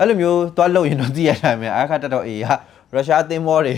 အဲ့လိုမျိုးသွားလို့ရင်တော့သိရတိုင်းပဲအခါတက်တော့အေးဟာရုရှားသင်းမောတွေ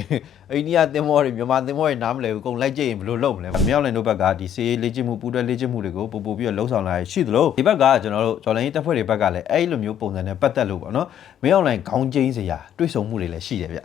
အိန္ဒိယသင်းမောတွေမြန်မာသင်းမောတွေနားမလဲဘူးအကုန်လိုက်ကြည့်ရင်ဘယ်လိုလုပ်မလဲမြောက်လန်တို့ဘက်ကဒီစီးရေးလေ့ကျင့်မှုပူးတွဲလေ့ကျင့်မှုတွေကိုပို့ပို့ပြီးတော့လှုပ်ဆောင်လာရရှိသလိုဒီဘက်ကကျွန်တော်တို့ဂျော်လန်ရေးတပ်ဖွဲ့တွေဘက်ကလည်းအဲ့လိုမျိုးပုံစံနဲ့ပတ်သက်လို့ပေါ့နော်မြောက်လန်ခေါင်းကျင်းစရာတွေးဆုံမှုတွေလည်းရှိတယ်ဗျ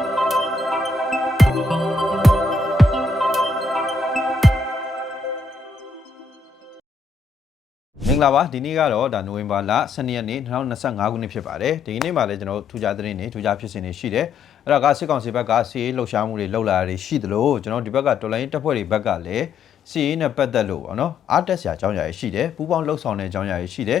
ဂလာပါဒီနေ့ကတော့ဒါနိုဝင်ဘာလ12ရက်နေ့2025ခုနှစ်ဖြစ်ပါတယ်ဒီနေ့မှာလည်းကျွန်တော်တို့ထူးခြားသတင်းတွေထူးခြားဖြစ်စဉ်တွေရှိတယ်အဲ့ဒါကစစ်ကောင်စီဘက်ကစီးရေးလှုပ်ရှားမှုတွေလှုပ်လာတာတွေရှိသလိုကျွန်တော်ဒီဘက်ကတော်လိုင်းတပ်ဖွဲ့တွေဘက်ကလည်းစီးရေးနဲ့ပတ်သက်လို့ပေါ့နော်အားတက်စရာအကြောင်းအရာတွေရှိတယ်ပူးပေါင်းလှုပ်ဆောင်တဲ့အကြောင်းအရာတွေရှိတယ်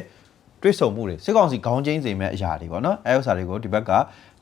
တွစ်ဆုံမှုတွေစစ်ကောင်စီခေါင်းချင်းစိမ်မဲ့အရာတွေပေါ့နော်အဲဥစ္စာတွေကိုဒီဘက်က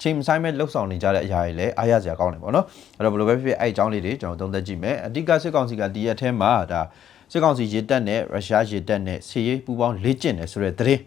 ချိန်မဆိုင်မဲ့လှုပ်ဆောင်နေကြတဲ့အရာတွေလည်းအားရစရာကောင်းတယ်ပေါ့နော်အဲ့တော့ဘယ်လိုပဲဖြစ်ဖြစ်အဲ့အကြောင်းလေးတွေကျွန်တော်သုံးသပ်ကြည့်မယ်အဓိကစစ်ကောင်စီကဒီရက်ထဲမှာဒါ စစ်ကောင်စီရေတက်နဲ့ရုရှားရေတက်နဲ့စီရေးပူးပေါင်းလေ့ကျင့်တယ်ဆိုတဲ့သတင်း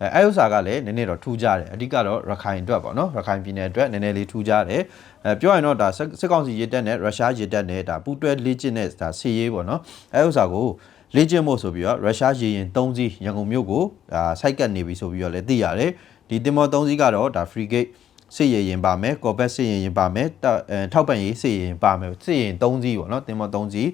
အဲအဲဥစ္စာကလည်းနည်းနည်းတော့ထူးခြားတယ်အဓိကတော့ရခိုင်အတွက်ပေါ့နော်ရခိုင်ပြည်နယ်အတွက်နည်းနည်းလေးထူးခြားတယ်အဲပြောရင်တော့ဒါစစ်စစ်ကောင်စီရေတက်နဲ့ရုရှားရေတက်နဲ့ဒါပူးတွဲလေ့ကျင့်တဲ့ဒါစီရေးပေါ့နော်အဲဥစ္စာကိုလေ့ကျင့်ဖို့ဆိုပြီးတော့ရုရှားရေရင်3စီးရန်ကုန်မြို့ကိုဒါစိုက်ကတ်နေပြီဆိုပြီးတော့လည်းသိရတယ်ဒီတင်မော3စီးကတော့ဒါ frigate စစ်ရေရင်ပါမယ်ကော်ဘက်စစ်ရေရင်ပါမယ်တောက်အဲထောက်ပံ့ရေးစစ်ရေရင်ပါမယ်စစ်ရေရင်3စီးပေါ့နော်တင်မော3စီး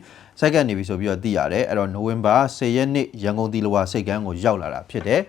စိုက်ကတ်နေပြီဆိုပြီးတော့သိရတယ်အဲ့တော့နိုဝင်ဘာ10ရက်နေ့ရန်ကုန်တီလဝါစိတ်ကမ်းကိုရောက်လာတာဖြစ်တယ်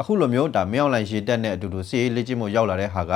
အခုလိုမျိုးဒါမြောက်လိုင်ရေတက်နဲ့အတူတူစစ်ရေးလေ့ကျင့်မှုရောက်လာတဲ့ဟာက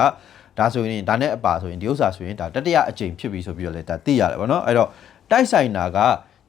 ဒါဆိုရင်ဒါနဲ့အပါဆိုရင်ဒီဥစ္စာဆိုရင်ဒါတတိယအကြိမ်ဖြစ်ပြီဆိုပြီးတော့လည်းဒါသိရတယ်ဗောနော်အဲ့တော့တိုက်ဆိုင်တာက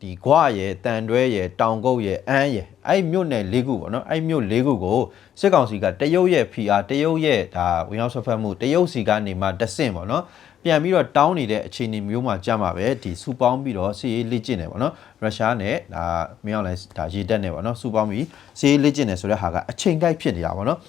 ဒီဂွရဲ့တန်တွဲရဲ့တောင်ကုတ်ရဲ့အန်းရဲ့အဲ့မြို့နယ်၄ခုပေါ့နော်အဲ့မြို့၄ခုကိုစစ်ကောင်စီကတရုတ်ရဲ့ PR တရုတ်ရဲ့ဒါဝင်ရောက်ဆွတ်ဖက်မှုတရုတ်စီကနေမှတဆင့်ပေါ့နော်ပြန်ပြီးတော့တောင်းနေတဲ့အခြေအနေမျိုးမှာကြာမှာပဲဒီစူပေါင်းပြီးတော့စီရေးလေ့ကျင့်တယ်ပေါ့နော်ရုရှားနဲ့ဒါမင်းအောင်လဲဒါရေတက်နေပေါ့နော်စူပေါင်းပြီးစီရေးလေ့ကျင့်တယ်ဆိုတဲ့ဟာကအချိန်ကိုက်ဖြစ်နေတာပေါ့နော်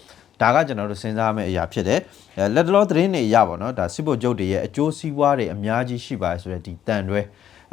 ဒါကကျွန်တော်တို့စဉ်းစားမယ့်အရာဖြစ်တယ်အဲလက်တလောသတင်းတွေရပါတော့ဒါစစ်ဘုတ်ကျုပ်တွေရဲ့အကျိုးစီးပွားတွေအများကြီးရှိပါတယ်ဆိုတဲ့ဒီတန်တွဲ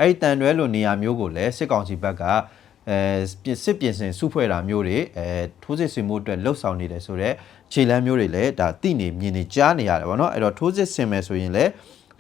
အဲ့ဒီတန်တွဲလိုနေရာမျိုးကိုလည်းစစ်ကောင်စီဘက်ကအဲပြင်စစ်ပြင်ဆင်စုဖွဲ့တာမျိုးတွေအဲထိုးစစ်ဆင်မှုအတွက်လှုပ်ဆောင်နေတယ်ဆိုတော့ခြေလမ်းမျိုးတွေလည်းဒါတိနေမြင်နေကြားနေရတယ်ဗောနော်အဲ့တော့ထိုးစစ်ဆင်မယ်ဆိုရင်လည်း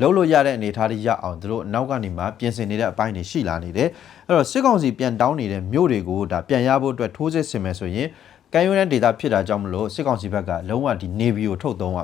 လုံးလို့ရတဲ့အနေအထားတွေရအောင်သူတို့အနောက်ကနေမှပြင်ဆင်နေတဲ့အပိုင်းတွေရှိလာနေတယ်အဲ့တော့စစ်ကောင်စီပြန်တောင်းနေတဲ့မြို့တွေကိုဒါပြန်ရဖို့အတွက်ထိုးစစ်ဆင်မယ်ဆိုရင်ကမ်းရိုးတန်းဒေတာဖြစ်တာကြောင့်မလို့စစ်ကောင်စီဘက်ကလုံးဝဒီ Navy ကိုထုတ်သုံးရ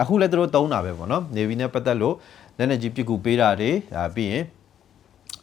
အခုလည်းသူတို့သုံးတာပဲပေါ့နော် Navy နဲ့ပတ်သက်လို့လက်နက်ကြီးပစ်ကူပေးတာတွေဒါပြီးရင်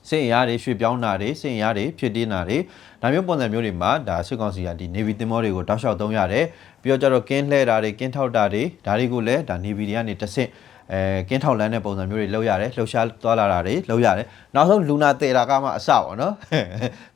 စစ်အင်အားတွေရွှေ့ပြောင်းတာတွေစစ်အင်အားတွေဖြစ်တင်းတာတွေဒါမျိုးပုံစံမျိုးတွေမှာဒါစစ်ကောင်စီကဒီ Navy သင်္ဘောတွေကိုတောက်လျှောက်သုံးရတယ်ပြီးတော့ကျတော့ကင်းလှဲတာတွေကင်းထောက်တာတွေဒါတွေကိုလည်းဒါ Navy တွေကနေတစ်ဆင့်အဲကင်းထောက်လန်းတဲ့ပုံစံမျိုးတွေလုပ်ရတယ်လှုပ်ရှားသွားလာတာတွေလုပ်ရတယ်နောက်ဆုံးလူနာတေတာကမှအစပေါ့နော်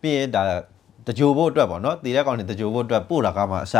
ပြီးရင်ဒါတကြိုဖို့အတွက်ပေါ့နော်တည်တဲ့ကောင်တွေတကြိုဖို့အတွက်ပို့တာကမှအစ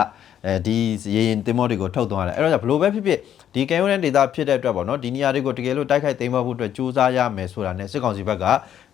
အဲဒီရေရင်တင်မောတွေကိုထုတ်သွားရတယ်အဲ့တော့ဘလို့ပဲဖြစ်ဖြစ်ဒီကံရိုးတဲ့ဒေတာဖြစ်တဲ့အတွက်ပေါ့နော်ဒီနေရာတွေကိုတကယ်လို့တိုက်ခိုက်သိမ်းဖို့အတွက်စူးစမ်းရမယ်ဆိုတာနဲ့စစ်ကောင်စီဘက်က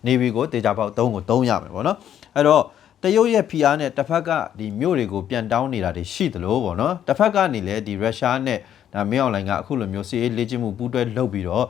နေဗီကိုတေချာပေါက်3ကို3ရမယ်ပေါ့နော်အဲ့တော့တရုတ်ရဲ့ PR နဲ့တစ်ဖက်ကဒီမြို့တွေကိုပြန်တောင်းနေတာတွေရှိသလိုပေါ့နော်တစ်ဖက်ကနေလည်းဒီရုရှားနဲ့ဒါမင်းအောင်လိုင်ကအခုလိုမျိုးစီးရေးလေ့ကျင့်မှုပူးတွဲလုပ်ပြီးတော့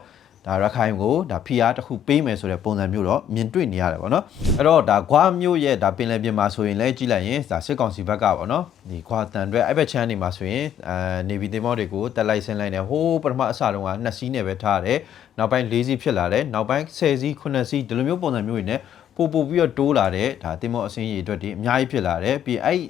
ဒါရခိုင်ကိုဒါ PR တစ်ခုပေးမယ်ဆိုတဲ့ပုံစံမျိုးတော့မြင်တွေ့နေရတယ်ပေါ့နော်အဲ့တော့ဒါဂွာမျိုးရဲ့ဒါပင်လယ်ပြင်မှာဆိုရင်လည်းကြည့်လိုက်ရင်ဒါစစ်ကောင်စီဘက်ကပေါ့နော်ဒီဂွာတန်အတွက်အဲ့ဘက်ချမ်းနေမှာဆိုရင်အဲနေဗီတင်မောတွေကိုတက်လိုက်ဆင်းလိုက်နေဟိုးပထမအစတုန်းက2စီးနဲ့ပဲထားတယ်နောက်ပိုင်း4စီးဖြစ်လာတယ်နောက်ပိုင်း10စီး9စီးဒီလိုမျိုးပုံစံမျိုးတွေနဲ့ပို့ပို့ပြီးတော့တိုးလာတဲ့ဒါတင်မောအစင်းရေအတွက်ဒီအများကြီးဖြစ်လာတယ်ပြီးအဲ့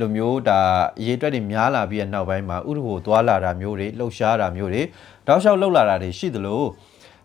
လိုမျိုးဒါရေအတွက်တွေများလာပြီးတဲ့နောက်ပိုင်းမှာဥဒဟိုသွားလာတာမျိုးတွေလှုပ်ရှားတာမျိုးတွေတောက်လျှောက်လှုပ်လာတာတွေရှိသလို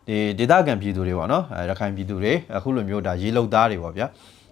ဒီဒေသခံပြည်သူတွေပေါ့နော်အဲရခိုင်ပြည်သူတွေအခုလိုမျိုးဒါရေလုံသားတွေပေါ့ဗျာ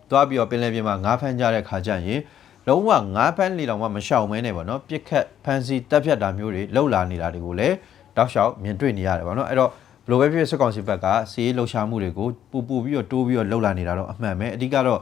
သွားပြီးတော့ပင်လယ်ပြင်မှာငါးဖမ်းကြတဲ့ခါကျရင်လုံးဝငါးဖမ်းလီတောင်မှမရှောင်မဲနဲ့ပေါ့နော်ပြစ်ခတ်ဖမ်းဆီးတပ်ဖြတ်တာမျိုးတွေလှုပ်လာနေတာတွေကိုလည်းတောက်လျှောက်မြင်တွေ့နေရတယ်ပေါ့နော်အဲ့တော့ဘလိုပဲဖြစ်စစ်ကောင်စီဘက်ကစီးရေးလှုပ်ရှားမှုတွေကိုပူပူပြီးတော့တိုးပြီးတော့လှုပ်လာနေတာတော့အမှန်ပဲအဓိကတော့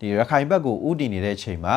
ဒီရခိုင်ဘက်ကိုဥတည်နေတဲ့အချိန်မှာ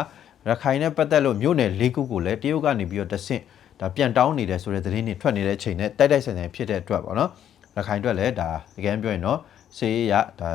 ရခိုင်နဲ့ပတ်သက်လို့မြို့နယ်၄ခုကိုလည်းတရုတ်ကနေပြီးတော့တဆင့်ဒါပြန်တောင်းနေတယ်ဆိုတဲ့သတင်းတွေထွက်နေတဲ့အချိန်နဲ့တိုက်တိုက်ဆိုင်ဆိုင်ဖြစ်တဲ့အတွက်ပေါ့နော် ရခိုင်အတွက်လည်းဒါတကယ်ပြောရင်တော့စီးရေးရဒါ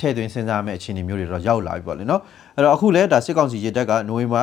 ထဲ့သွင်းစဉ်းစားမယ့်အခြေအနေမျိုးတွေတော့ရောက်လာပြီပေါ့လေနော်အဲ့တော့အခုလည်းဒါစစ်ကောင်စီရေတပ်ကနိုဝင်ဘာ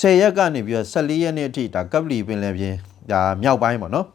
10ရက်ကနေပြီးတော့14ရက်နေ့အထိဒါကပ်လီပင်လယ်ပြင်ဒါမြောက်ပိုင်းပေါ့နော်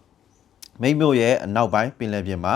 မိတ်မြို့ရဲ့အနောက်ပိုင်းပင်လယ်ပြင်မှာ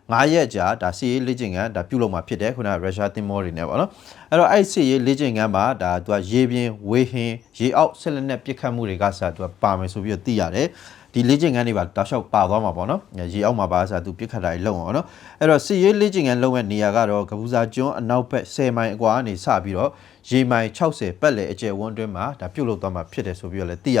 9ရက်ကြာဒါစီရေးလေ့ကျင့်ခန်းဒါပြုလုပ်မှာဖြစ်တယ်ခုနကရုရှားတင်မောတွေနဲ့ပေါ့နော်အဲ့တော့အဲ့စီရေးလေ့ကျင့်ခန်းမှာဒါသူကရေပြင်ဝေဟင်ရေအောက်ဆက်လက်နဲ့ပြစ်ခတ်မှုတွေကစသူကပါမယ်ဆိုပြီးတော့သိရတယ် ဒီလေ့ကျင့်ခန်းတွေပါတောက်လျှောက်ပါသွားမှာပေါ့နော်ရေအောက်မှာပါဆိုသူပြစ်ခတ်တာတွေလုပ်အောင်နော်အဲ့တော့စီရေးလေ့ကျင့်ခန်းလုပ်မဲ့နေရာကတော့ကပူစာကျွန်းအနောက်ဘက်10မိုင်အကွာကနေစပြီးတော့ရေမိုင်60ပတ်လည်အကျယ်ဝန်းအတွင်းမှာဒါပြုတ်လုသွားမှာဖြစ်တယ်ဆိုပြီးတော့လည်းသိရ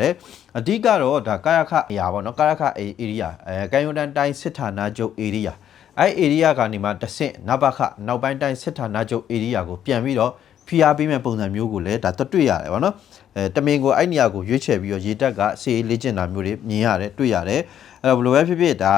တယ်အဓိကတော့ဒါကာယခအရာပေါ့နော်ကာယခဧရိယာအဲကံယုံတန်တိုင်းစစ်ဌာနချုပ်ဧရိယာအဲဧရိယာကနေမှတဆင့်နဘခနောက်ပိုင်းတိုင်းစစ်ဌာနချုပ်ဧရိယာကိုပြန်ပြီးတော့ဖိအားပေးမဲ့ပုံစံမျိုးကိုလည်းဒါတွေ့ရတယ်ပေါ့နော် အဲတမင်ကိုအဲ့နေရာကိုရွေးချယ်ပြီးတော့ရေတက်ကစေးလေ့ကျင့်တာမျိုးတွေမြင်ရတယ်တွေ့ရတယ်အဲ့တော့ဘယ်လိုပဲဖြစ်ဖြစ်ဒါ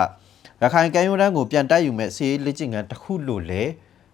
ရခိုင်ကံယုံတန်းကိုပြန်တိုက်ယူမဲ့စေးလေ့ကျင့်ခန်းတစ်ခုလို့လည်း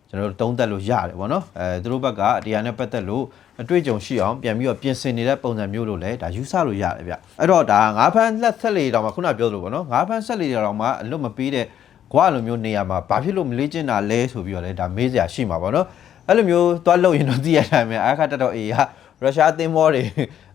ကျွန်တော်တို့တုံးသက်လို့ရတယ်ပေါ့နော်အဲသူတို့ဘက်ကတရားနဲ့ပတ်သက်လို့အတွေ့အကြုံရှိအောင်ပြန်ပြီးတော့ပြင်ဆင်နေတဲ့ပုံစံမျိုးလို့လည်းဒါယူဆလို့ရတယ်ဗျအဲ့တော့ဒါငါးဖန်းလက်ဆက်လေတောင်မှခုနပြောသလိုပေါ့နော်ငါးဖန်းဆက်လေတောင်မှအလွတ်မပေးတဲ့ကွာလိုမျိုးနေရာမှာဘာဖြစ်လို့မလေ့ကျင့်တာလဲဆိုပြီးတော့လည်းဒါမေးစရာရှိမှာပေါ့နော်အဲ့လိုမျိုးသွားလို့ရင်တော့သိရတိုင်းပဲအခါတက်တော့အေးဟာ ရုရှားသင်းမောတွေ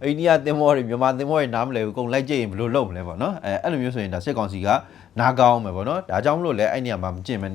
အိန္ဒိယသင်းမောတွေမြန်မာသင်းမောတွေနားမလဲဘူးအကုန်လိုက်ကြည့်ရင်ဘယ်လိုလုပ်မလဲပေါ့နော်အဲအဲ့လိုမျိုးဆိုရင်ဒါစစ်ကောင်စီကနားကောင်းမယ်ပေါ့နော်ဒါကြောင့်မလို့လဲအဲ့နေရာမှာမကျင့်မ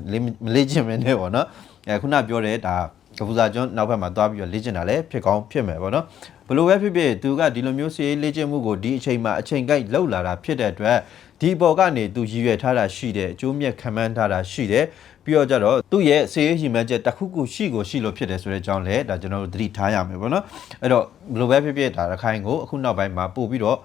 မလေ့ကျင့်မနေပေါ့နော်အဲခုနပြောတဲ့ဒါကပူဇာကျွန်းနောက်ဘက်မှာသွားပြီးတော့လေ့ကျင့်တာလည်းဖြစ်ကောင်းဖြစ်မယ်ပေါ့နော်ဘလို့ပဲဖြစ်ဖြစ်သူကဒီလိုမျိုးစီလေ့ကျင့်မှုကိုဒီအချိန်မှာအချိန်ကိုက်လောက်လာတာဖြစ်တဲ့အတွက် ဒီပေါ်ကနေသူရည်ရွယ်ထားတာရှိတယ်အကျိုးမြတ်ခံမှန်းထားတာရှိတယ်ပြီးတော့ကြတော့သူ့ရဲ့စေရေးဟိမန်ချက်တစ်ခုခုရှိကိုရှိလို့ဖြစ်တယ်ဆိုတဲ့အကြောင်းလည်းဒါကျွန်တော်တို့သတိထားရမယ်ပေါ့နော်အဲ့တော့ဘလို့ပဲဖြစ်ဖြစ်ဒါရခိုင်ကိုအခုနောက်ပိုင်းမှာပို့ပြီးတော့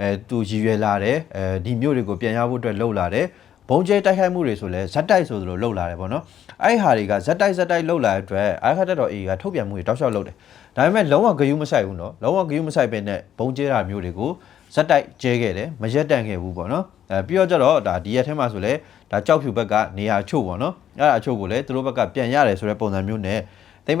အဲသူရည်ရွယ်လာတယ်အဲဒီမျိုးတွေကိုပြန်ရဖို့အတွက်လှုပ်လာတယ်ဘုံကျဲတိုက်ခိုက်မှုတွေဆိုလဲဇက်တိုက်ဆိုသလိုလှုပ်လာတယ်ပေါ့နော်အဲ့ဒီဟာတွေကဇက်တိုက်ဇက်တိုက်လှုပ်လာတဲ့အတွက်အားခတ်တက်တော်အေကထုတ်ပြန်မှုတွေတောက်လျှောက်လှုပ်တယ်ဒါပေမဲ့လုံးဝဂယုမဆိုင်ဘူးနော်လုံးဝဂယုမဆိုင်ပဲနဲ့ဘုံကျဲတာမျိုးတွေကို ဇက်တိုက်ကျဲခဲ့တယ်မရက်တန့်ခဲ့ဘူးပေါ့နော်အဲပြီးတော့ကျတော့ဒါဒီရက်ထဲမှာဆိုလဲဒါကြောက်ဖြူဘက်ကနေရာချို့ပေါ့နော်အဲ့ဒါအချို့ကိုလည်းသူတို့ဘက်ကပြန်ရတယ်ဆိုတဲ့ပုံစံမျိုးနဲ့သိမ့်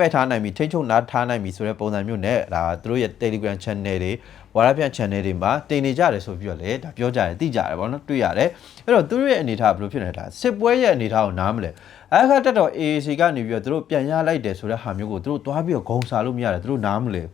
ပိုက်ထားနိုင်ပြီထိ ंछ ုံနားထားနိုင်ပြီဆိုတဲ့ပုံစံမျိုးနဲ့ဒါသူတို့ရဲ့ Telegram channel တွေဝါရပြန့် channel တွေမှာတင်နေကြတယ်ဆိုပြီးတော့လည်းဒါပြောကြတယ်သိကြတယ်ပေါ့နော်တွေ့ရတယ်အဲ့တော့သူတို့ရဲ့အနေအထားဘယ်လိုဖြစ်နေတာစစ်ပွဲရဲ့အနေအထားကိုနားမလဲအခါတက်တော့ AAC ကနေပြီးတော့သူတို့ပြန်ရလိုက်တယ်ဆိုတဲ့ဟာမျိုးကိုသူတို့သွားပြီးတော့ဂုံစားလို့မရတယ်သူတို့နားမလဲအဲ့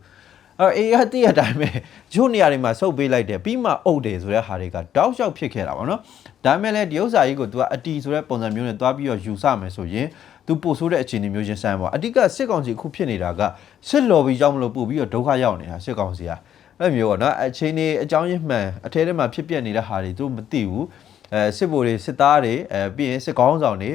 အေးအတိရတိုင်းပဲဂျုံနေရာတွေမှာစုပ်ပေးလိုက်တယ်ပြီးမှအုပ်တယ်ဆိုတဲ့ဟာတွေကတောက်လျှောက်ဖြစ်ခဲ့တာပေါ့နော်ဒါပေမဲ့လည်းဒီဥစ္စာကြီးကို तू ကအတီဆိုတဲ့ပုံစံမျိုးနဲ့သွားပြီးတော့ယူဆမယ်ဆိုရင် तू ပို့ဆိုးတဲ့အခြေအနေမျိုးချင်းဆိုင်ပေါ့အတိကစစ်ကောင်စီအခုဖြစ်နေတာကစစ်လော်ဘီကြောင့်မလို့ပို့ပြီးတော့ဒုက္ခရောက်နေတာစစ်ကောင်စီကအဲ့မျိုးပေါ့နော်အချိန်နေအကြောင်းရင်းမှန်အထဲထဲမှာဖြစ်ပျက်နေတဲ့ဟာတွေ तू မသိဘူးအဲစစ်ဗိုလ်တွေစစ်သားတွေအဲပြီးရင်စစ်ကောင်းဆောင်တွေ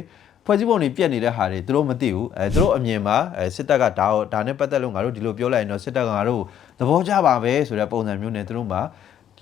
ဖွဲ့စည်းပုံတွေပြက်နေတဲ့ဟာတွေသူတို့မသိဘူးအဲသူတို့အမြင်မှာအဲစစ်တပ်ကဒါဒါနဲ့ပတ်သက်လို့ငါတို့ဒီလိုပြောလိုက်ရင်တော့စစ်တပ်ကငါတို့သဘောကျပါပဲဆိုတဲ့ပုံစံမျိုးနဲ့သူတို့မှာ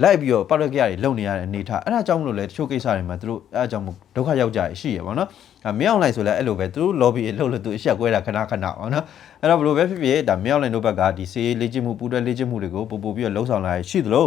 လိုက်ပြီးတော့ပောက်ရက်ကြတွေလုံနေရတဲ့အနေထားအဲ့ဒါကြောင့်မလို့လဲတချို့ကိစ္စတွေမှာသူတို့အဲ့ဒါကြောင့်မို့ဒုက္ခရောက်ကြရရှိရပါတော့။မင်းအောင်လိုက်ဆိုလဲအဲ့လိုပဲသူတို့ lobby အလုပ်လို့သူအချက်ကွဲတာခဏခဏပါနော်။အဲ့တော့ဘယ်လိုပဲဖြစ်ဖြစ်ဒါမင်းအောင်လိုက်တို့ဘက်ကဒီစေးလေ့ကျင့်မှုပူးတွဲလေ့ကျင့်မှုတွေကိုပို့ပို့ပြီးတော့လှုပ်ဆောင်လာရရှိသလို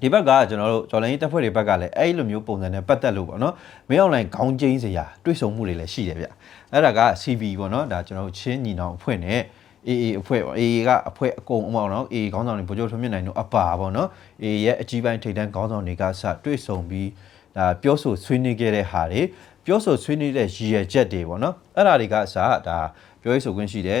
ဒီဘက်ကကျွန်တော်တို့ဂျော်လန်ကြီးတပ်ဖွဲ့တွေဘက်ကလည်းအဲ့လိုမျိုးပုံစံနဲ့ပတ်သက်လို့ပေါ့နော်မင်းအောင်လိုင်းခေါင်းကျင်းစရာတွေးဆုံမှုတွေလည်းရှိတယ်ဗျအဲ့ဒါက CV ပေါ့နော်ဒါကျွန်တော်တို့ချင်းညီနောင်အဖွဲ့နဲ့ AA အဖွဲ့ပေါ့ AA ကအဖွဲ့အကုန်အမောင်နော် AA ခေါင်းဆောင်တွေဗိုလ်ချုပ်ထွန်းမြင့်နိုင်တို့အပါပေါ့နော် AA ရဲ့အကြီးပိုင်းထိပ်တန်းခေါင်းဆောင်တွေကစတွေ့ဆုံပြီးဒါပြောဆိုဆွေးနွေးခဲ့တဲ့ဟာတွေ ပြောဆိုဆွေးနွေးတဲ့ရည်ရွယ်ချက်တွေပေါ့နော်အဲ့ဒါတွေကအစဒါပြောရေးဆိုခွင့်ရှိတယ်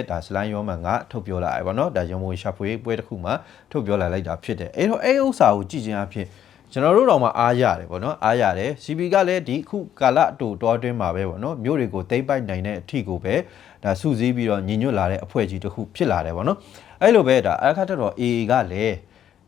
ဒါစလိုင်းယောမန်ကထုတ်ပြောလာတယ်ပေါ့နော်ဒါရုံမွေရှာဖွေပွဲတစ်ခုမှာထုတ်ပြောလာလိုက်တာဖြစ်တယ်အဲ့တော့အဲ့ဥစ္စာကိုကြည့်ခြင်းအဖြစ်ကျွန်တော်တို့တော့မှအားရတယ်ပေါ့နော်အားရတယ် CB ကလည်းဒီခုကာလအတူတော်တွင်းမှာပဲပေါ့နော်မြို့တွေကိုတိမ့်ပိုက်နိုင်တဲ့အထီကိုပဲဒါစုစည်းပြီးတော့ညီညွတ်လာတဲ့အဖွဲ့ကြီးတစ်ခုဖြစ်လာတယ်ပေါ့နော်အဲ့လိုပဲဒါအခါတက်တော့ AA ကလည်း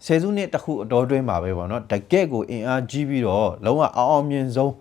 ဆယ်စုနှစ်တစ်ခုအတော်တွင်းမှာပဲပေါ့နော်တကယ့်ကိုအင်အားကြီးပြီးတော့လုံးဝအောင်အောင်မြင်ဆုံး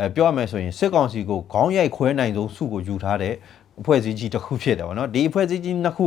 အဲပြောရမယ်ဆိုရင်စစ်ကောင်စီကိုခေါင်းရိုက်ခွဲနိုင်ဆုံးစုကိုယူထားတဲ့အဖွဲ့အစည်းကြီးတစ်ခုဖြစ်တယ်ပေါ့နော်ဒီအဖွဲ့အစည်းကြီးနှစ်ခု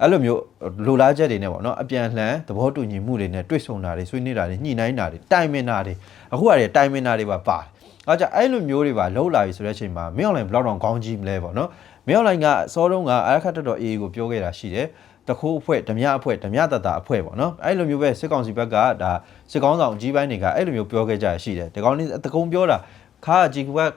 အဲ့လိုမျိုးလိုလားချက်တွေနဲ့ပေါ့နော်အပြန်လှန်သဘောတူညီမှုတွေနဲ့တွေ့ဆုံတာတွေဆွေးနွေးတာတွေညှိနှိုင်းတာတွေတိုင်ပင်တာတွေအခုကတည်းကတိုင်ပင်တာတွေပါပါတယ်အားကြအဲ့လိုမျိုးတွေပါလှုပ်လာပြီဆိုတဲ့အချိန်မှာမင်းအောင်လိုင်းဘယ်လောက်တောင်ခေါင်းကြီးမလဲပေါ့နော်မင်းအောင်လိုင်းကအစောတုန်းကအားခတ်တော်တော်အေးကိုပြောခဲ့တာရှိတယ်တခိုးအဖွဲ့ဓမြအဖွဲ့ဓမြတတာအဖွဲ့ပေါ့နော်အဲ့လိုမျိုးပဲစစ်ကောင်စီဘက်ကဒါစစ်ကောင်းဆောင်ကြီးပိုင်းတွေကအဲ့လိုမျိုးပြောခဲ့ကြရရှိတယ်ဒီကောင်လေးတကုံပြောတာ ခါကြီးက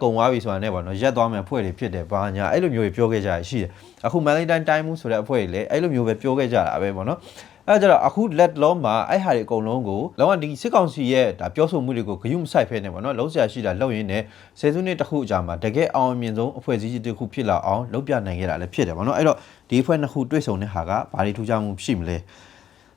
ကုံသွားပြီဆိုတာနဲ့ပေါ့နော်ရက်သွားမယ်အဖွဲ့တွေဖြစ်တယ်ဘာညာအဲ့လိုမျိုးတွေပြောခဲ့ကြရရှိတယ်အခုမန်လေးတိုင်းတိုင်းမှုဆိုတဲ့အဖွဲ့တွေလည်းအဲ့လိုမျိုးပဲပြောခဲ့ကြတာပဲပေါ့နော်အဲ့ကြတော့အခု let law မှာအဲ့ဟာတွေအကုန်လုံးကိုလောကဒီစစ်ကောင်စီရဲ့ဒါပြောဆိုမှုတွေကိုဂယုမဆိုင်ဖဲနေပေါ့နော်လုံးဆရာရှိတာလောက်ရင်းနဲ့ဆယ်စုနှစ်တစ်ခုအကြာမှာတကယ်အောင်အမြင်ဆုံးအဖွဲ့အစည်းတစ်ခုဖြစ်လာအောင်လုပ်ပြနိုင်ခဲ့တာလည်းဖြစ်တယ်ပေါ့နော်အဲ့တော့ဒီအဖွဲ့နှစ်ခုတွေ့ဆုံတဲ့ဟာကဘာတွေထူးခြားမှုရှိမလဲ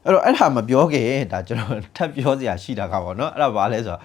အဲ့တော့အဲ့ဒါမပြောခင်ဒါကျွန်တော်ထပ်ပြောစရာရှိတာကပေါ့နော်အဲ့ဒါဘာလဲဆိုတော့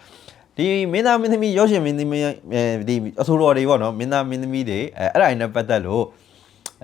ဒီမင်းသားမင်းသမီးရုပ်ရှင်မင်းသမီးအဲဒီအဆိုတော်တွေပေါ့နော်မင်းသားမင်းသမီးတွေအဲအဲ့ဒါနဲ့ပတ်သက်လို့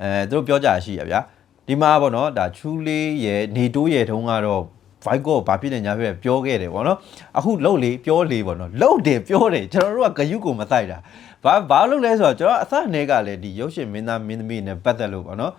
အဲသူတို့ပြောကြရရှိရဗျာဒီမှာပေါ့နော်ဒါချူလေးရဲ့နေတိုးရဲ့ထုံးကတော့ Vibe ကိုဘာဖြစ်နေညာဖြစ်ပြောခဲ့တယ်ပေါ့နော်အခုလှုပ်လေပြောလေပေါ့နော်လှုပ်တယ်ပြောတယ်ကျွန်တော်တို့ကဂယုကိုမတိုက်တာဘာဘာလို့လဲဆိုတော့ကျွန်တော်အစအနေကလည်းဒီရုပ်ရှင်မင်းသားမင်းသမီးနဲ့ပတ်သက်လို့ပေါ့နော်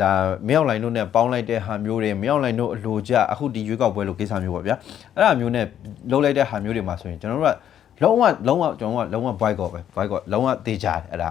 ဒါမင်းအောင်လိုင်းတို့နဲ့ပေါင်းလိုက်တဲ့ဟာမျိုးတွေမင်းအောင်လိုင်းတို့အလိုကြအခုဒီရွေးကောက်ပွဲလို့ကိစ္စမျိုးပေါ့ဗျာအဲ့ဒါမျိုးနဲ့လုံးလိုက်တဲ့ဟာမျိုးတွေမှာဆိုရင်ကျွန်တော်တို့ကလုံးဝလုံးဝကျွန်တော်ကလုံးဝ boycott ပဲ boycott လုံးဝတေးကြတယ်အဲ့ဒါ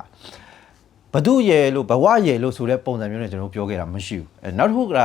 ဘဒုရဲ့လို့ဘဝရဲ့လို့ဆိုတဲ့ပုံစံမျိုးနဲ့ကျွန်တော်ပြောခဲ့တာမရှိဘူးအဲနောက်တစ်ခုက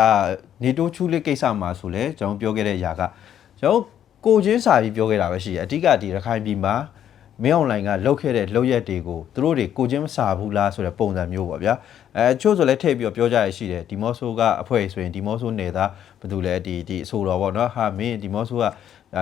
နေတိုးချူလေးကိစ္စမှာဆိုလဲကျွန်တော်ပြောခဲ့တဲ့အရာကကျွန်တော်ကိုချင်းစာပြီးပြောခဲ့တာပဲရှိတယ်အဓိကဒီရခိုင်ပြည်မှာမင်းအွန်လိုင်းကလောက်ခဲ့တဲ့လောက်ရက်တွေကိုသူတို့တွေကိုချင်းမစာဘူးလားဆိုတဲ့ပုံစံမျိုးပေါ့ဗျာ အဲချို့ဆိုလဲထည့်ပြီးတော့ပြောကြရရှိတယ်ဒီမော့ဆိုးကအဖွဲ့ဆိုရင်ဒီမော့ဆိုးနေသားဘာလို့လဲဒီဒီအဆိုတော်ပေါ့နော်ဟာမင်းဒီမော့ဆိုးက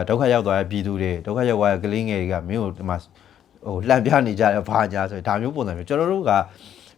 ဒုက္ခရောက်သွားတဲ့ပြည်သူတွေဒုက္ခရောက်သွားတဲ့ကလေးငယ်တွေကမင်းကိုဒီမှာဟိုလှန်ပြနေကြတယ်ဘာညာဆိုရင်ဒါမျိုးပုံစံမျိုးကျွန်တော်တို့က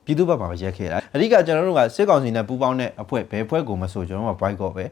ပြည်သူဘက်မှာရက်ခဲ့တာအဓိကကျွန်တော်တို့ကစစ်ကောင်စီနဲ့ပူးပေါင်းတဲ့အဖွဲ့ဘယ်အဖွဲ့ကိုမဆိုကျွန်တော်တို့က boycott ပဲ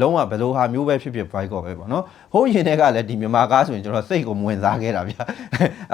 လုံးဝဘယ်လိုဟာမျိုးပဲဖြစ်ဖြစ် boycott ပဲပေါ့နော်ဟိုးရင်တွေကလည်းဒီမြန်မာကားဆိုရင်ကျွန်တော်စိတ်ကိုမဝင်စားခဲ့တာဗျ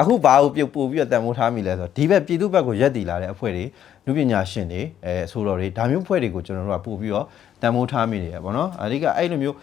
အခုဘာကိုပြုတ်ပို့ပြီးတော့တန်ဖိုးထားမိလဲဆိုတော့ဒီဘက်ပြည်သူဘက်ကိုရက်တည်လာတဲ့အဖွဲ့တွေ လူပညာရှင်တွေအဲဆိုတော်တွေဒါမျိုးအဖွဲ့တွေကိုကျွန်တော်တို့ကပို့ပြီးတော့တန်ဖိုးထားမိနေရပေါ့နော်အဓိကအဲ့လိုမျိုး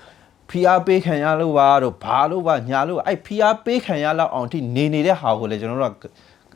ဖီအားပေးခံရလို့ပါတော့ဘာလို့ပါညာလို့အဲ့ဖီအားပေးခံရလောက်အောင်ထိနေနေတဲ့ဟာကိုလည်းကျွန်တော်တို့က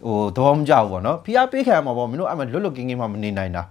ဟိုသဘောမကျဘူးပေါ့နော်ဖီအားပေးခံရမှာပေါ့မင်းတို့အဲ့မှာလွတ်လွတ်ကင်းကင်းမှမနေနိုင်တာ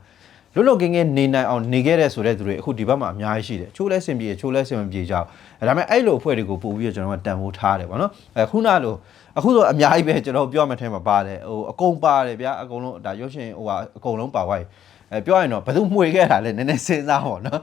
လွတ်လွတ်ကင်းကင်းနေနိုင်အောင်နေခဲ့တဲ့ဆိုတဲ့သူတွေအခုဒီဘက်မှာအများကြီးရှိတယ်ချိုးလဲစင်ပြေချိုးလဲစင်မပြေကြဘူးဒါပေမဲ့အဲ့လိုအဖွဲ့တွေကိုပို့ပြီးတော့ကျွန်တော်ကတန်ဖိုးထားတယ်ပေါ့နော်အဲခုနလို အခုဆိုအများကြီးပဲကျွန်တော်ပြောမှထဲမှာပါတယ်ဟိုအကုန်ပါတယ်ဗျာအကုန်လုံးဒါရုပ်ရှင်ဟိုဟာအကုန်လုံးပါသွားပြီအဲပြောရင်တော့ဘယ်သူမှွေခဲ့တာလဲနည်းနည်းစဉ်းစားပါတော့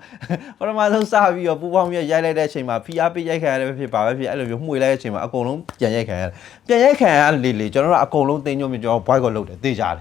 ပထမဆုံးစပြီးတော့ပူပေါင်းပြီးရိုက်လိုက်တဲ့အချိန်မှာဖီအားပေးရိုက်ခံရတယ်ပဲဖြစ်ပါပဲဖြစ်အဲ့လိုမျိုးမှွေလိုက်တဲ့အချိန်မှာအကုန်လုံးပြန်ရိုက်ခံရတယ်ပြန်ရိုက်ခံရလေလေကျွန်တော်တို့အကုန်လုံးတင်းညွတ်မြကျွန်တော်ဘွိုက်ကောလုပ်တယ်သိကြတယ်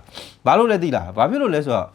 ဘာလို့လဲသိလားဘာဖြစ်လို့လဲဆိုတော့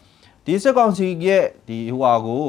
ဒီစက်ကောင်စီရဲ့ဒီဟိုဟာကို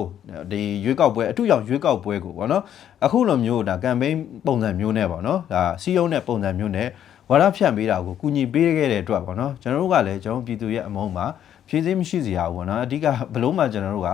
ဒီရွေးကောက်ပွဲအထူးရောင်ရွေးကောက်ပွဲကိုဗောနော်အခုလိုမျိုးဒါကမ်ပိန်းပုံစံမျိုးနဲ့ဗောနော်ဒါစီယုံတဲ့ပုံစံမျိုးနဲ့ ဝါဒဖြန့်ပေးတာကိုကူညီပေးခဲ့တဲ့အတွက်ဗောနော်ကျွန်တော်တို့ကလည်းကျွန်တော်ပြည်သူရဲ့အမုန်းမှာဖြည့်စည်းမရှိစရာဘူးဗောနော်အဓိကဘလို့မှကျွန်တော်တို့က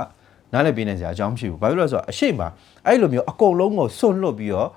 နားလည်ပေးနေစရာအကြောင်းမရှိဘူးဘာဖြစ်လို့လဲဆိုတော့အရှိမအဲ့လိုမျိုးအကုန်လုံးကိုစွန့်လွတ်ပြီးတော့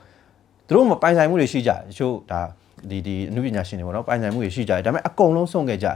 သူတို့မပိုင်ဆိုင်မှုတွေရှိကြတယ်တချို့ဒါဒီဒီအမှုပညာရှင်တွေဗောနော်ပိုင်ဆိုင်မှုတွေရှိကြတယ်ဒါပေမဲ့အကုန်လုံးစွန့်ခဲ့ကြတယ်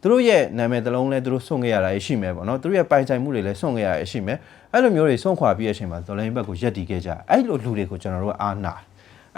သူတို့ရဲ့နာမည်တစ်လုံးလဲသူတို့စွန့်ခဲ့ရတာရှိမယ်ပေါ့နော်သူတို့ရဲ့ပိုင်ဆိုင်မှုတွေလည်းစွန့်ခဲ့ရရရှိမယ်အဲ့လိုမျိုးတွေစွန့်ခွာပြီးတဲ့အချိန်မှာဇော်လိုင်းဘက်ကိုရက်တီခဲ့ကြအဲ့လိုလူတွေကိုကျွန်တော်တို့အားနာ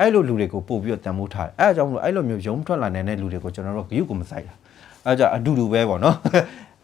အဲ့လိုလူတွေကိုပို့ပြီးတော့တန်ဖိုးထားတယ်အဲ့အကြောင်းမလို့အဲ့လိုမျိုးရုံထွက်လာနေတဲ့လူတွေကိုကျွန်တော်တို့ဂရုကိုမစိုက်တာအဲ့ကြအတူတူပဲပေါ့နော်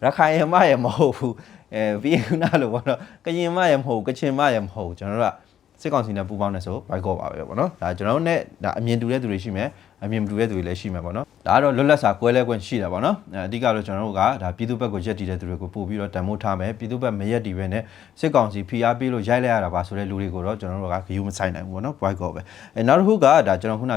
ရခိုင်ရမရမဟုတ်ဘူးအဲဗီယက်နမ်လိုပေါ့နော်ကရင်မရမဟုတ်ကချင်မရမဟုတ်ကျွန်တော်တို့ကစစ်ကောင်စီနဲ့ပူးပေါင်းနေဆိုဘိုက်ကော့ပါပဲပေါ့နော်ဒါကျွန်တော်တို့နဲ့ဒါအမြင်တူတဲ့သူတွေရှိမယ် အမြင်မတူတဲ့သူတွေလည်းရှိမှာပေါ့နော်ဒါကတော့လွတ်လပ်စွာကွဲလဲခွင့်ရှိတာပေါ့နော်အဲအဓိကတော့ကျွန်တော်တို့ကဒါပြည်သူဘက်ကိုရက်တည်တဲ့သူတွေကိုပို့ပြီးတော့တန်မိုးထားမယ်ပြည်သူဘက်မရက်တည်ပဲနဲ့စစ်ကောင်စီဖိအားပေးလို့ရိုက်လိုက်ရတာပါဆိုတဲ့လူတွေကိုတော့ကျွန်တော်တို့ကဂယုမဆိုင်နိုင်ဘူးပေါ့နော် white call ပဲအဲနောက်တစ်ခုကဒါကျွန်တော်ခုန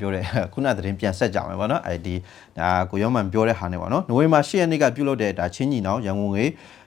ပြောတဲ့ခုနသတင်းပြန်ဆက်ကြမယ်ပေါ့နော်အဲဒီဒါကိုရောမန်ပြောတဲ့ဟာနဲ့ပေါ့နော်နိုဝင်ဘာ10ရက်နေ့ကပြုလုပ်တဲ့ဒါချင်းညီနောင်ရန်ကုန်ငွေ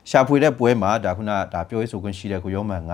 ရှာဖွေတဲ့ပွဲမှာဒါခုနဒါပြောရေးဆိုခွင့်ရှိတဲ့ကိုရောမန်က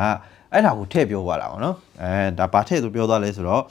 အဲ့ဒါကိုထည့်ပြောသွားတာပေါ့နော်အဲဒါဘာထည့်သူပြောသွားလဲဆိုတော့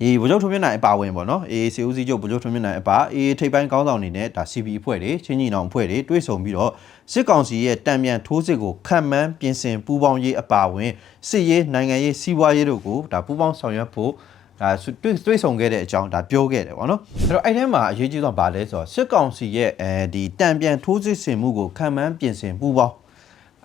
ဒီဗိုလ်ချုပ်ထွန်းမြင့်နိုင်အပါဝင်ပေါ့နော်အေးစီဦးစီးချုပ်ဗိုလ်ချုပ်ထွန်းမြင့်နိုင်အပါအေးထိပ်ပိုင်းကောင်းဆောင်တွေနဲ့ဒါ CB အဖွဲ့တွေချင်းညီနောင်အဖွဲ့တွေတွဲဆုံပြီးတော့စစ်ကောင်စီရဲ့တံမြန်ထိုးစစ်ကိုခံမှန်းပြင်ဆင်ပူးပေါင်းရေးအပါဝင်စစ်ရေးနိုင်ငံရေးစီးပွားရေးတို့ကိုဒါပူးပေါင်းဆောင်ရွက်ဖို့ဒါတွေ့တွေ့ဆုံခဲ့တဲ့အကြောင်းဒါပြောခဲ့တယ်ပေါ့နော်အဲ့တော့အဲ့ထဲမှာအရေးကြီးဆုံးဗာလဲဆိုတော့စစ်ကောင်စီရဲ့အဲဒီတံပြန်ထိုးစစ်ဆင်မှုကိုခံမှန်းပြင်ဆင်ပူးပေါင်း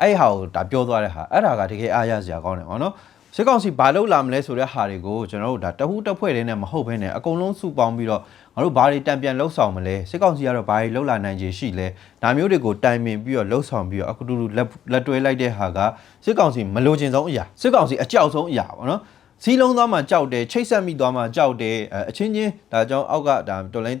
အဲ့ဟာကိုဒါပြောသွားတဲ့ဟာအဲ့ဒါကတကယ်အားရစရာကောင်းတယ်ပေါ့နော် စစ်ကောင်စီဘာလုပ်လာမလဲဆိုတဲ့ဟာတွေကိုကျွန်တော်တို့ဒါတဟူးတစ်ဖွဲ့တည်းနဲ့မဟုတ်ဘဲနဲ့အကုန်လုံးစုပေါင်းပြီးတော့ငါတို့ဘာတွေတံပြန်လှုပ်ဆောင်မလဲစစ်ကောင်စီကတော့ဘာတွေလှုပ်လာနိုင်ခြေရှိလဲဒါမျိုးတွေကိုတိုင်ပင်ပြီးတော့လှုပ်ဆောင်ပြီးတော့အခုတူတူလက်တွဲလိုက်တဲ့ဟာကစစ်ကောင်စီမလိုချင်ဆုံးအရာစစ်ကောင်စီအကြောက်ဆုံးအရာပေါ့နော် စီးလုံးသွားမှကြောက်တယ်ချိတ်ဆက်မိသွားမှကြောက်တယ်အချင်းချင်းဒါကြောင့်အောက်ကဒါတော်လိုင်း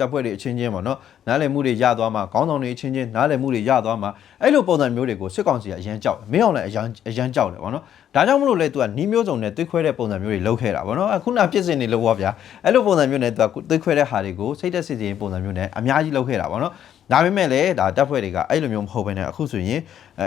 တပ်ဖွဲ့တွေအချင်းချင်းပေါ့နော်နားလည်မှုတွေရသွားမှခေါင်းဆောင်တွေအချင်းချင်းနားလည်မှုတွေရသွားမှအဲ့လိုပုံစံမျိုးတွေကိုစစ်ကောင်စီကအရန်ကြောက်တယ်မင်းအောင်လည်းအရန်အရန်ကြောက်တယ်ပေါ့နော်ဒါကြောင့်မလို့လေသူကနီးမျိုးစုံနဲ့တွေးခွဲတဲ့ပုံစံမျိုးတွေလုပ်ခဲ့တာပေါ့နော်အခုနပြစ်စင်တွေလုပ်ပါဗျာအဲ့လိုပုံစံမျိုးနဲ့သူကတွေးခွဲတဲ့ဟာတွေကိုစိတ်သက်စစ်စင်ပုံစံမျိုးနဲ့အများကြီးလုပ်ခဲ့တာပေါ့နော် ဒါပေမဲ့လည်းဒါတပ်ဖွဲ့တွေကအဲ့လိုမျိုးမဟုတ်ဘဲနဲ့အခုဆိုရင်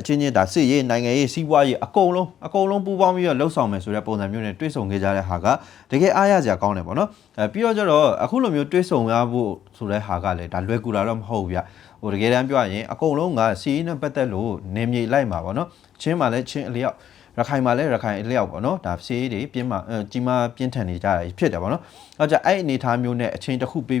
အချင်းချင်းဒါစစ်ရေးနိုင်ငံရေးစီးပွားရေးအကုန်လုံးအကုန်လုံးပူးပေါင်းပြီးတော့လှုပ်ဆောင်မယ်ဆိုတဲ့ပုံစံမျိုးနဲ့တွဲဆုံခဲ့ကြတဲ့ဟာကတကယ်အားရစရာကောင်းတယ်ပေါ့နော်အဲပြီးတော့ကျတော့အခုလိုမျိုးတွဲဆုံရဖို့ဆိုတဲ့ဟာကလည်းဒါလွယ်ကူလာတော့မဟုတ်ဘူးဗျဟိုတကယ်တမ်းပြောရရင်အကုန်လုံးကစီးနဲ့ပတ်သက်လို့နေမြေလိုက်မှာပေါ့နော်ချင်းမှလည်းချင်းအလျောက် ရခိုင်မှာလည်းရခိုင်အလျောက်ပေါ့နော်ဒါဆေးတွေပြင်းမှာကြီးမားပြင်းထန်နေကြတာဖြစ်တယ်ပေါ့နော်အဲကြအဲ့အနေထားမျိုးနဲ့အချင်းတစ်ခုပေး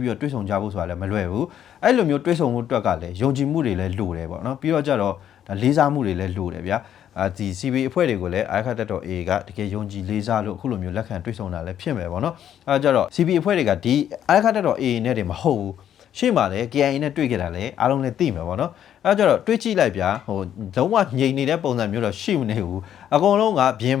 ပြီးတော့တွဲဆုံကြဖို့ဆိုတာလည်းမလွယ်ဘူးအဲ့လိုမျိုးတွဲဆုံမှုအတွက်ကလည်းယုံကြည်မှုတွေလည်းလိုတယ်ပေါ့နော်ပြီးတော့ကြတော့ဒါလေးစားမှုတွေလည်းလိုတယ်ဗျာအာဒီ CB အဖွဲ့တွေကိုလည်းအာခတ်တက်တော် A ကတကယ်ယုံကြည်လေးစားလို့အခုလိုမျိုးလက်ခံတွေ့ဆုံတာလည်းဖြစ်မယ်ပေါ့နော်အဲကြတော့ CB အဖွဲ့တွေကဒီအာခတ်တက်တော် A နဲ့တွေမဟုတ်ဘူးရှေ့မှာလည်း KIA နဲ့တွေ့ခဲ့တာလည်းအားလုံးလည်းသိမှာပေါ့နော် အဲဒါကြတော့တွေးကြည့်လိုက်ဗျာဟိုလုံးဝငြိမ်နေတဲ့ပုံစံမျိုးတော့ရှိမနေဘူးအကုန်လုံးကပြင်း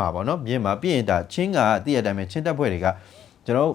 ပါပေါ့နော်ပြင်းပါပြီးရင်ဒါချင်းကတည့်ရတဲ့အတိုင်းပဲချင်းတက်ဖွဲ့တွေကကျွန်တော်တို့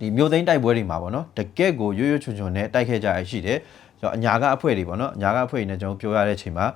ဒီမျိုးသိန်းတိုက်ပွဲတွေမှာပေါ့နော်တကယ့်ကိုရွရွချွန်ချွန်နဲ့တိုက်ခဲ့ကြရရှိတယ်ကျွန်တော်အညာကအဖွဲ့တွေပေါ့နော်အညာကအဖွဲ့တွေနဲ့ကျွန်တော်ပြောရတဲ့အချိန်မှာ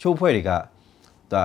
ချိုးဖွဲ့တွေကဒါ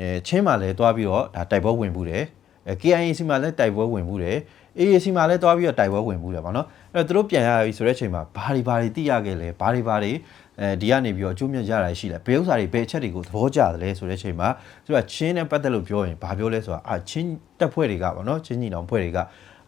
အဲချင်းမှာလည်းတွားပြီးတော့ဒါတိုက်ပွဲဝင်မှုတယ်အဲ KIA မှာလည်းတိုက်ပွဲဝင်မှုတယ် AAC မှာလည်းတွားပြီးတော့တိုက်ပွဲဝင်မှုတယ်ပေါ့နော်အဲ့တော့သူတို့ပြန်ရပြီဆိုတဲ့အချိန်မှာဘာတွေဘာတွေသိရခဲ့လဲဘာတွေဘာတွေ အဲဒီကနေပြီးတော့အကျိုးမြတ်ရတာရှိလဲဘယ်ဥစ္စာတွေဘယ်အချက်တွေကိုသဘောကျတယ်လဲဆိုတဲ့အချိန်မှာသူကချင်းနဲ့ပတ်သက်လို့ပြောရင်ဘာပြောလဲဆိုတာအာချင်းတက်ဖွဲ့တွေကပေါ့နော်ချင်းညီနောင်ဖွဲ့တွေက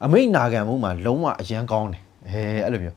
အမိတ်နာခံမှုမှာလုံးဝအရန်ကောင်းတယ်အဲအဲ့လိုမျိုး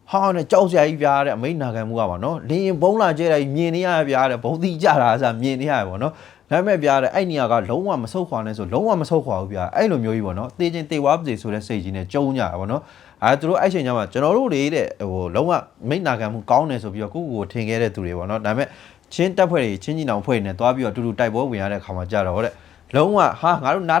ဟာနဲ့ကြောက်စရာကြီးပြားတဲ့အမိတ်နာခံမှုကပါနော်လင်းရင်ဘုံလာကျဲတာကြီးမြင်နေရပြားတဲ့ဘုံတိကြတာအစားမြင်နေရပါတော့ဒါပေမဲ့ပြားတဲ့အဲ့နေရာကလုံးဝမဆုတ်ခွာနဲ့ဆိုလုံးဝမဆုတ်ခွာဘူးပြားအဲ့လိုမျိုးကြီးပေါ့နော်တေးချင်းတေဝါပစီဆိုတဲ့စိတ်ကြီးနဲ့ကြုံကြတာပေါ့နော် အဲသူတို့အဲ့ချိန်ကျမှကျွန်တော်တို့တွေတဲ့ဟိုလုံးဝမိတ်နာခံမှုကောင်းတယ်ဆိုပြီးတော့ကိုယ့်ကိုယ်ထင်ခဲ့တဲ့သူတွေပေါ့နော်ဒါပေမဲ့ချင်းတက်ဖွဲ့တွေချင်းကြီးနောင်ဖွဲ့တွေနဲ့တွားပြီးတော့အတူတူတိုက်ပွဲဝင်ရတဲ့ခါမှာကြတော့တဲ့လုံးဝဟာငါတို့နား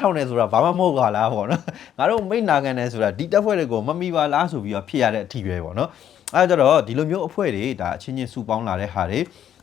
ထောင်နေဆိုတာဘာမှမဟုတ်ပါလားပေါ့နော်ငါတို့မိတ်နာခံနေဆိုတာဒီတက်ဖွဲ့တွေကိုမမီပါလားဆိုပြီးတော့ဖြစ်ရတဲ့အထီးပဲပေါ့နော်အဲကြတော့ဒီလိုမျိုးအဖွဲ့တွေဒါအချင်းချင်းစုပေါင်းလာတဲ့ဟာတွေ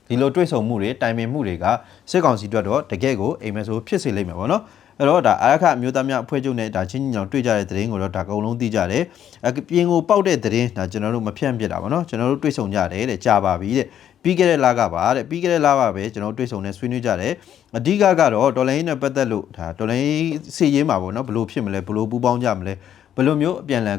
ဒီလိုတွေ့ဆုံမှုတွေတိုင်ပင်မှုတွေကစစ်ကောင်စီအတွက်တော့တကယ့်ကိုအိမ်မဆိုဖြစ်စေလိမ့်မယ်ပေါ့နော် အဲ့တော့ဒါအာရခအမျိုးသားများအဖွဲ့ချုပ်နဲ့ဒါချင်းချင်းကြောင်တွေ့ကြတဲ့သတင်းကိုတော့ဒါအကုန်လုံးသိကြတယ်အပြင်ကိုပောက်တဲ့သတင်းဒါကျွန်တော်တို့မဖြန့်ပြစ်တာပေါ့နော်ကျွန်တော်တို့တွေ့ဆုံကြတယ်တဲ့ကြာပါပြီတဲ့ပြီးခဲ့တဲ့လကပါတဲ့ပြီးခဲ့တဲ့လကပဲကျွန်တော်တွေ့ဆုံနေဆွေးနွေးကြတယ်အဓိကကတော့ဒေါ်လာရင်းနဲ့ပတ်သက်လို့ဒါဒေါ်လာရင်းစီရေးမှာပေါ့နော်ဘယ်လိုဖြစ်မလဲဘယ်လိုပူးပေါင်းကြမလဲဘယ်လိုမျိုးအပြန်အလှန်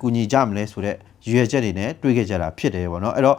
ကူညီကြမလဲဆိုတဲ့ရည်ရွယ်ချက်တွေနဲ့တွေ့ခဲ့ကြတာဖြစ်တယ်ပေါ့နော်အဲ့တော့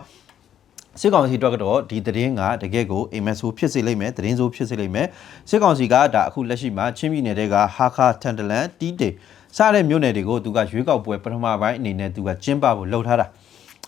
စစ်ကောင်စီအတွက်ကတော့ဒီသတင်းကတကယ့်ကိုအိမ်မက်ဆိုဖြစ်စေလိမ့်မယ်သတင်းဆိုဖြစ်စေလိမ့်မယ်စစ်ကောင်စီကဒါအခုလက်ရှိမှာချင်းပြည်နယ်တွေကဟာခါတန်တလန်တီးတေစတဲ့မြို့နယ်တွေကိုသူကရွေးကောက်ပွဲပထမပိုင်းအနေနဲ့သူကကျင်းပဖို့လှုပ်ထားတာ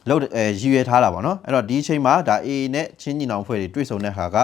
လှုပ်အဲရည်ရွယ်ထားတာပေါ့နော်အဲ့တော့ဒီအချိန်မှာဒါ AA နဲ့ချင်းညီနောင်ဖွဲ့တွေတွေ့ဆုံတဲ့ဟာက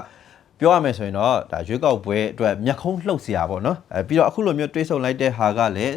ပြောရမယ်ဆိုရင်တော့ဒါရွေးကောက်ပွဲအတွက်မျက်ခုံးလှုပ်เสียပေါ့နော်အဲပြီးတော့အခုလိုမျိုးတွေ့ဆုံလိုက်တဲ့ဟာကလည်း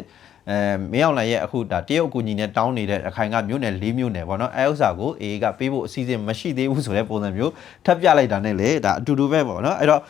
အဲမင်းအောင်လှိုင်ရဲ့အခုဒါတရုတ်အကူအညီနဲ့တောင်းနေတဲ့အခိုင်ကမြို့နယ်၄မြို့နယ်ပေါ့နော်အဲဥစ္စာကိုအေကပေးဖို့အစီအစဉ်မရှိသေးဘူးဆိုတဲ့ပုံစံမျိုးထပ်ပြလိုက်တာနဲ့လေဒါအတူတူပဲပေါ့နော်အဲ့တော့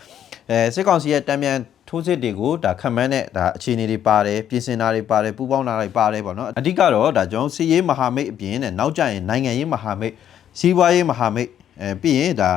အဲစစ်ကောင်စီရဲ့တံမြန်ထိုးစစ်တွေကိုဒါခံမှန်းတဲ့ဒါအခြေအနေတွေပါတယ်ပြင်ဆင်တာတွေပါတယ်ပူးပေါင်းတာတွေပါတယ်ပေါ့နော်အဓိကတော့ဒါကျွန်တော်စီရေးမဟာမိတ်အပြင်နဲ့နောက်ကျရင်နိုင်ငံရေးမဟာမိတ်စီးပွားရေးမဟာမိတ်အဲပြီးရင်ဒါ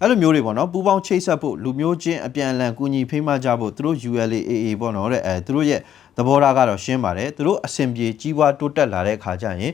အဲ့လိုမျိုးတွေပေါ့နော်ပူပေါင်းချိတ်ဆက်ဖို့လူမျိုးချင်းအပြန်အလှန်ကူညီဖိမကြဖို့သူတို့ ULAA ပေါ့နော်တဲ့အဲသူတို့ရဲ့ သဘောထားကတော့ရှင်းပါတယ်သူတို့အစဉ်ပြေကြီးပွားတိုးတက်လာတဲ့အခါကျရင်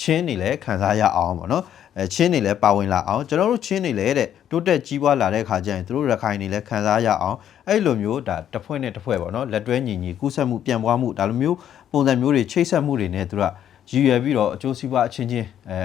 ချင်းနေလဲခံစားရအောင်ပေါ့နော်အဲချင်းနေလဲပါဝင်လာအောင်ကျွန်တော်တို့ချင်းနေလဲတဲ့တိုးတက်ကြီးပွားလာတဲ့အခါကျရင်သူတို့ရခိုင်နေလဲခံစားရအောင်အဲ့လိုမျိုးဒါတစ်ဖွဲ့နဲ့တစ်ဖွဲ့ပေါ့နော်လက်တွဲညီညီကူးဆက်မှုပြန်ပွားမှုဒါလိုမျိုးပုံစံမျိုးတွေချိတ်ဆက်မှုတွေနဲ့သူတို့ကရည်ရွယ်ပြီးတော့အကျိုးစီးပွားအချင်းချင်းအဲ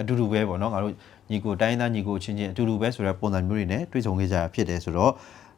အတူတူပဲပေါ့နော်ငါတို့ညီကိုတိုင်းသားညီကိုချင်းချင်းအတူတူပဲဆိုတဲ့ပုံစံမျိုးတွေနဲ့တွေ့ဆုံခဲ့ကြရဖြစ်တယ်ဆိုတော့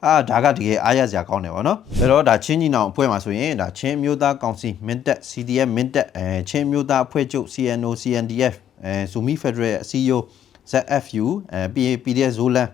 အာဒါကတကယ်အားရစရာကောင်းတယ်ဗောနော်ဒါတော့ဒါချင်းညီနောင်အဖွဲ့မှာဆိုရင်ဒါချင်းမျိုးသားကောင်စီမင်းတက် CDF မင်းတက်အဲချင်းမျိုးသားအဖွဲ့ချုပ် CNO CNDF အဲဇူမီဖက်ဒရယ်အစည်းအရုံး ZFU အဲ PDF ဇိုလန်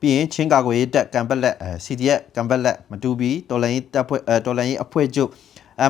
ပြီးရင်ချင်းကာကွယ်ရေးတပ်ကံပက်လက်အဲ CDF ကံပက်လက်မတူဘီတော်လိုင်းတပ်ဖွဲ့အဲတော်လိုင်းအဖွဲ့ချုပ်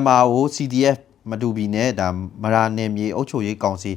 MRO CDF မတူဘီနဲ့ဒါမရာနယ်မြေအုပ်ချုပ်ရေးကောင်စီ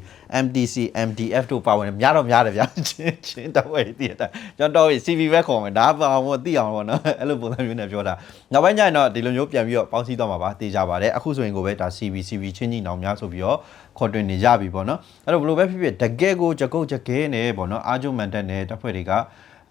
MTC MDF တို့ပါဝင်တယ်များတော့များတယ်ဗျာချင်းချင်းတော့ဝေးတည်တာကျွန်တော်တော့ CV ပဲခေါ်မယ်ဒါပါအောင်သိအောင်ပေါ့နော်အဲ့လိုပုံစံမျိုးနဲ့ပြောတာနောက်ပိုင်းကျရင်တော့ဒီလိုမျိုးပြန်ပြီးတော့ပေါင်းစည်းတော့မှာပါသိကြပါတယ်အခုဆိုရင်ကိုပဲဒါ CV CV ချင်းကြီးနောင်များဆိုပြီးတော့ခေါ်တွင်နေကြပြီပေါ့နော်အဲ့တော့ဘလို့ပဲဖြစ်ဖြစ်တကယ်ကိုကြကုတ်ကြကဲနေပေါ့နော်အာဂျုံမန်တက်နဲ့တပ်ဖွဲ့တွေက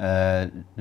အဲ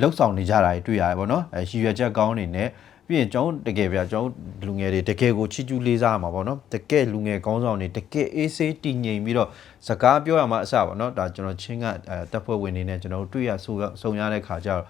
လှုပ်ဆောင်နေကြတာတွေ့ရတယ်ပေါ့နော်အဲရည်ရွယ်ချက်ကောင်းနေနဲ့ ပြီးရင်ကျွန်တော်တကယ်ဗျာကျွန်တော်လူငယ်တွေတကယ်ကိုချီကျူးလေးစားရမှာပေါ့နော်တကယ်လူငယ်ကောင်းဆောင်တွေတကယ်အေးဆေးတည်ငြိမ်ပြီးတော့စကားပြောရမှာအစပေါ့နော်ဒါကျွန်တော်ချင်းကတပ်ဖွဲ့ဝင်နေနဲ့ကျွန်တော်တို့တွေ့ရဆိုဆုံရတဲ့ခါကျတော့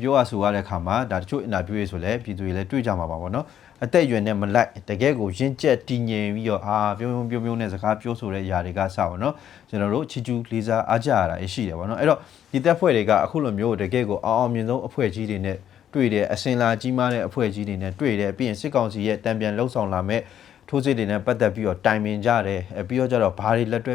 ပြောရဆိုရတဲ့ခါမှာဒါတချို့အင်တာဗျူးတွေဆိုလဲပြည်သူတွေလည်းတွေ့ကြမှာပါပေါ့နော်အသက်အရွယ်နဲ့မလိုက်တကယ်ကိုရင့်ကျက်တည်ငြိမ်ပြီးတော့အာပြုံးပြုံးပြုံးပြုံးနဲ့စကားပြောဆိုတဲ့ຢာတွေကစပါတော့ကျွန်တော်တို့ချီကျူးလေးစားအားကြရတာရှိတယ်ပေါ့နော်အဲ့တော့ဒီတပ်ဖွဲ့တွေကအခုလိုမျိုးတကယ်ကိုအောင်အောင်မြင်ဆုံးအဖွဲ့ကြီးတွေနဲ့ တွေ့တယ်အစင်လာကြီးမားတဲ့အဖွဲ့ကြီးတွေနဲ့တွေ့တယ်ပြီးရင်စစ်ကောင်စီရဲ့တံပြန်လှုပ်ဆောင်လာမဲ့ထိုးစစ်တွေနဲ့ပတ်သက်ပြီးတော့တိုင်ပင်ကြတယ်ပြီးတော့ကျတော့ဘာတွေလက်တွဲ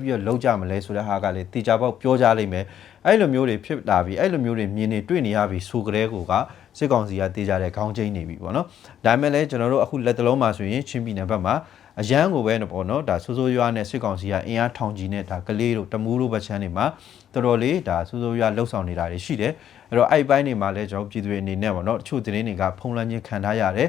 ပြီးတော့လှုပ်ကြမလဲဆိုတဲ့ဟာကလည်းတေချာပေါက်ပြောကြလိမ့်မယ်အဲ့လိုမျိုးတွေဖြစ်လာပြီးအဲ့လိုမျိုးတွေမြင်နေတွေ့နေရပြီဆိုကြတဲ့ကိုကစစ်ကောင်စီကတေချာတဲ့ခေါင်းချင်းနေပြီပေါ့နော်ဒါပေမဲ့လည်းကျွန်တော်တို့အခုလက်တလုံးမှာဆိုရင်ချင်းပြည်နယ်ဘက်မှာအရန်ကိုပဲပေါ့နော်ဒါဆိုးဆိုးရွားနဲ့စစ်ကောင်စီကအင်အားထောင်ကြီးနဲ့ဒါကလေးတို့တမူးတို့ဘက်ချမ်းတွေမှာတော်တော်လေးဒါဆိုးဆိုးရွားလှုပ်ဆောင်နေတာတွေရှိတယ် အဲ့တော့အဲ့ဘိုင်းတွေမှာလည်းကျွန်တော်ပြည်သူတွေအနေနဲ့ပေါ့နော်တချို့သတင်းတွေကဖုံးလန်းချင်းခံထားရတယ်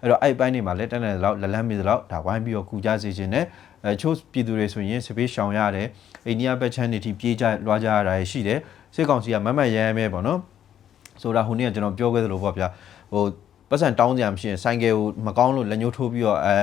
အဲ့တော့အဲ့အပိုင်းတွေမှာလည်းတက်တဲ့လောက်လက်လန်းမီသလောက်ဒါဝိုင်းပြီးတော့ကူကြစေခြင်းနဲ့အဲချို့ပြည်သူတွေဆိုရင်စပေးရှောင်ရတယ်အိန္ဒိယဘက်ချမ်းတွေထိပြေးကြလွှားကြရတာရှိတယ်စစ်ကောင်စီကမတ်မတ်ရမ်းမဲပေါ့နော်ဆိုတာဟိုနေ့ကကျွန်တော်ပြောခဲ့သလိုပေါ့ဗျာဟိုပတ်စံတောင်းကြရမရှိရင်ဆိုင်ကယ်ကိုမကောင်းလို့လက်ညှိုးထိုးပြီးတော့အဲ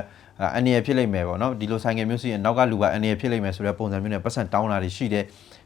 အန်ရဖြစ်လိမ့်မယ်ပေါ့နော်ဒီလိုဆိုင်ကယ်မျိုးစီရင်နောက်ကလူကအန်ရဖြစ်လိမ့်မယ်ဆိုတဲ့ပုံစံမျိုးနဲ့ပတ်စံတောင်းတာတွေရှိတယ်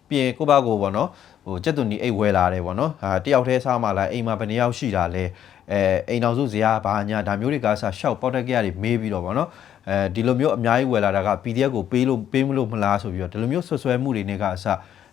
ပြီးရင်ကိုယ့်ဘာကိုပေါ့နော် ဟိုကြက်သွန်ဒီအိတ်ဝဲလာတယ်ပေါ့နော်အာတယောက်တည်းစားမှလာအိမ်မှာဘယ်နှစ်ယောက်ရှိတာလဲအဲအိမ်တော်စုဇရာဘာညာဒါမျိုးတွေကစားရှောက်ပေါက်တက်ကရတွေမေးပြီးတော့ပေါ့နော်အဲဒီလိုမျိုးအများကြီးဝယ်လာတာက PDF ကိုပေးလို့ပေးမလို့မလားဆိုပြီးတော့ဒီလိုမျိုးဆွဆွဲမှုတွေနဲ့ကအစ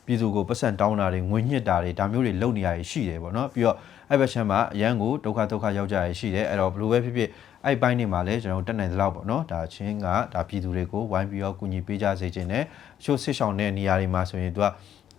ပြည်သူကိုပတ်စံတောင်းတာတွေငွေညှစ်တာတွေဒါမျိုးတွေလုပ်နေရရှိတယ်ပေါ့နော်ပြီးတော့အဲ့ဘက်ချမ်းမှာအရန်ကိုဒုက္ခဒုက္ခရောက်ကြရရှိတယ်အဲ့တော့ဘယ်လိုပဲဖြစ်ဖြစ်အဲ့ဘိုင်းတွေမှာလည်းကျွန်တော်တက်နိုင်သလောက်ပေါ့နော်ဒါချင်းကဒါပြည်သူတွေကိုဝိုင်းပြီးတော့ကူညီပေးကြစေခြင်းနဲ့အချို့ဆစ်ဆောင်တဲ့နေရာတွေမှာဆိုရင်သူက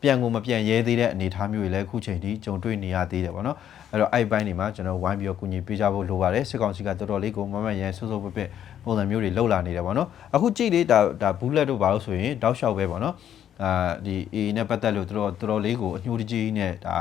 ပြန်ကိုမပြန်ရဲသေးတဲ့အနေအထားမျိုးတွေလည်းအခုချိန်ထိကြုံတွေ့နေရသေးတယ်ပေါ့နော်အဲ့တော့အဲ့ဘိုင်းတွေမှာကျွန်တော်ဝိုင်းပြီးတော့ကူညီပေးကြဖို့လိုပါတယ်စစ်ကောင်စီကတော်တော်လေးကိုမမတ်ရန်ဆိုးဆိုးပပက်ပုံစံမျိုးတွေလှုပ်လာနေတယ်ပေါ့နော်အခုကြည့်လေဒါဒါဘူးလက်တို့ဘာလို့ဆိုရင်တောက်လျှောက်ပဲပေါ့နော်အာဒီ A နဲ့ပတ်သက်လို့တော်တော်တော်လေးကိုအညှိုးတကြီးနဲ့ဒါ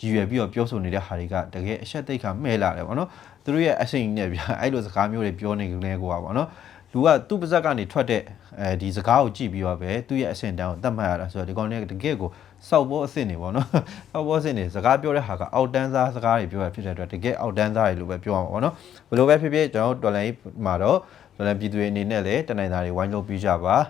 ရည်ရွယ်ပြီးတော့ပြောဆိုနေတဲ့ဟာတွေကတကယ်အဆက်သိက္ခာမှဲလာတယ်ပေါ့နော်သူတို့ရဲ့အစိမ်နဲ့ဗျာအဲ့လိုစကားမျိုးတွေပြောနေကြလဲကိုပါပေါ့နော် လူကသူ့ပါဇက်ကနေထွက်တဲ့အဲဒီစကားကိုကြည့်ပြီးတော့ပဲသူ့ရဲ့အဆင့်တန်းကိုတတ်မှတ်ရတာဆိုတော့ဒီကောင်တွေကတကယ်ကိုစောက်ဘောအဆင့်နေပေါ့နော်စောက်ဘောအဆင့်နေစကားပြောတဲ့ဟာကအောက်တန်းစားစကားတွေပြောရဖြစ်တဲ့အတွက်တကယ်အောက်တန်းစားတွေလို့ပဲပြောရမှာပေါ့နော်ဘယ်လိုပဲဖြစ်ဖြစ်ကျွန်တော်တို့တော်လိုင်းမှာတော့ဒေါ်လာပြည်သူတွေအနေနဲ့လည်းတနိုင်သားတွေဝိုင်းလုပ်ပြီးကြပါ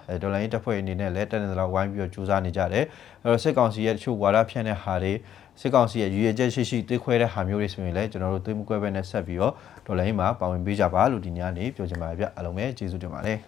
အဲဒေါ်လာရေးတပ်ဖွဲ့အနေနဲ့လည်းတနိုင်သားဝိုင်းပြီးတော့ကြိုးစားနေကြတယ်အဲတော့စစ်ကောင်စီရဲ့တချို့ဝါဒဖြန့်တဲ့ဟာတွေ စစ်ကောင်စီရဲ့ရည်ရွယ်ချက်ရှိရှိတွေးခွဲတဲ့ဟာမျိုးတွေဆိုရင်လည်းကျွန်တော်တို့တွေးမကွဲပဲနဲ့ဆက်ပြီးတော့ဒေါ်လာရေးမှာပါဝင်ပေးကြပါလို့ဒီညနေပြောချင်ပါတယ်ဗျအားလုံးပဲကျေးဇူးတင်ပါတယ်